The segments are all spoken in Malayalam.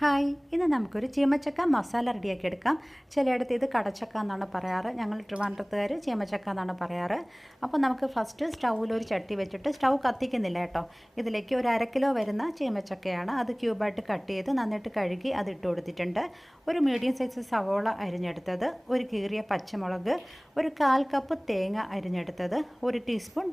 ഹായ് ഇന്ന് നമുക്കൊരു ചീമച്ചക്ക മസാല റെഡിയാക്കി എടുക്കാം. ചിലയിടത്ത് ഇത് കടച്ചക്ക എന്നാണ് പറയാറ്. ഞങ്ങൾ ട്രിവാൻഡ്രത്തുകാർ ചീമച്ചക്ക എന്നാണ് പറയാറ്. അപ്പോൾ നമുക്ക് ഫസ്റ്റ് സ്റ്റൗവിൽ ഒരു ചട്ടി വെച്ചിട്ട് സ്റ്റൗ കത്തിക്കുന്നില്ല കേട്ടോ. ഇതിലേക്ക് ഒരു അര കിലോ വരുന്ന ചീമച്ചക്കയാണ് അത് ക്യൂബായിട്ട് കട്ട് ചെയ്ത് നന്നായിട്ട് കഴുകി അത് ഇട്ട് കൊടുത്തിട്ടുണ്ട്. ഒരു മീഡിയം സൈസ് സവോള അരിഞ്ഞെടുത്തത് ഒരു കീറിയ പച്ചമുളക് ഒരു കാൽ കപ്പ് തേങ്ങ അരിഞ്ഞെടുത്തത് ഒരു ടീസ്പൂൺ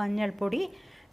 മഞ്ഞൾപ്പൊടി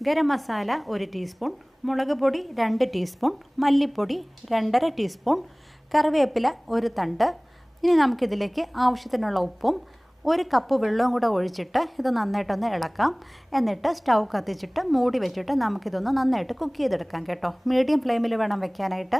ഗരം മസാല ഒരു ടീസ്പൂൺ മുളക് പൊടി രണ്ട് ടീസ്പൂൺ മല്ലിപ്പൊടി രണ്ടര ടീസ്പൂൺ കറിവേപ്പില ഒരു തണ്ട്. ഇനി നമുക്കിതിലേക്ക് ആവശ്യത്തിനുള്ള ഉപ്പും ഒരു കപ്പ് വെള്ളവും കൂടെ ഒഴിച്ചിട്ട് ഇത് നന്നായിട്ടൊന്ന് ഇളക്കാം. എന്നിട്ട് സ്റ്റൗ കത്തിച്ചിട്ട് മൂടി വെച്ചിട്ട് നമുക്കിതൊന്ന് നന്നായിട്ട് കുക്ക് ചെയ്തെടുക്കാം കേട്ടോ. മീഡിയം ഫ്ലെയിമിൽ വേണം വെക്കാനായിട്ട്.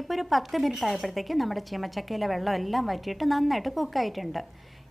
ഇപ്പോൾ ഒരു പത്ത് മിനിറ്റ് ആയപ്പോഴത്തേക്കും നമ്മുടെ ചീമച്ചക്കയിലെ വെള്ളം എല്ലാം വറ്റിയിട്ട് നന്നായിട്ട് കുക്കായിട്ടുണ്ട്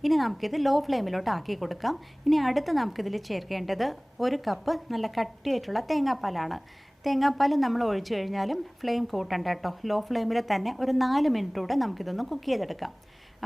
ഇനി നമുക്കിത് ലോ ഫ്ലെയിമിലോട്ട് ആക്കി കൊടുക്കാം. ഇനി അടുത്ത് നമുക്കിതിൽ ചേർക്കേണ്ടത് ഒരു കപ്പ് നല്ല കട്ടിയായിട്ടുള്ള തേങ്ങാപ്പാലാണ്. തേങ്ങാപ്പാൽ നമ്മൾ ഒഴിച്ചു കഴിഞ്ഞാലും ഫ്ലെയിം കൂട്ടണ്ട കേട്ടോ. ലോ ഫ്ലെയിമിൽ തന്നെ ഒരു നാല് മിനിറ്റ് കൂടെ നമുക്കിതൊന്ന് കുക്ക് ചെയ്തെടുക്കാം.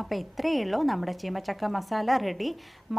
അപ്പോൾ ഇത്രയേ ഉള്ളൂ നമ്മുടെ ചീമച്ചക്ക മസാല റെഡി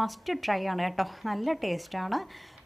മസ്റ്റ് ട്രൈ ആണ് കേട്ടോ. നല്ല ടേസ്റ്റാണ്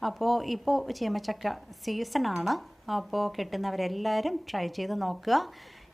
അപ്പോൾ ഇപ്പോൾ ചീമച്ചക്ക സീസണാണ് അപ്പോൾ കിട്ടുന്നവരെല്ലാവരും ട്രൈ ചെയ്ത് നോക്കുക.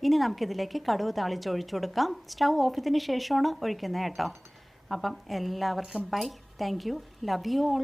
ഇനി നമുക്കിതിലേക്ക് കടുവ് താളിച്ച് ഒഴിച്ചു കൊടുക്കാം. സ്റ്റൗ ഓഫ് ചെയ്തതിന് ശേഷമാണ് ഒഴിക്കുന്നത് കേട്ടോ. അപ്പം എല്ലാവർക്കും bye thank you love you all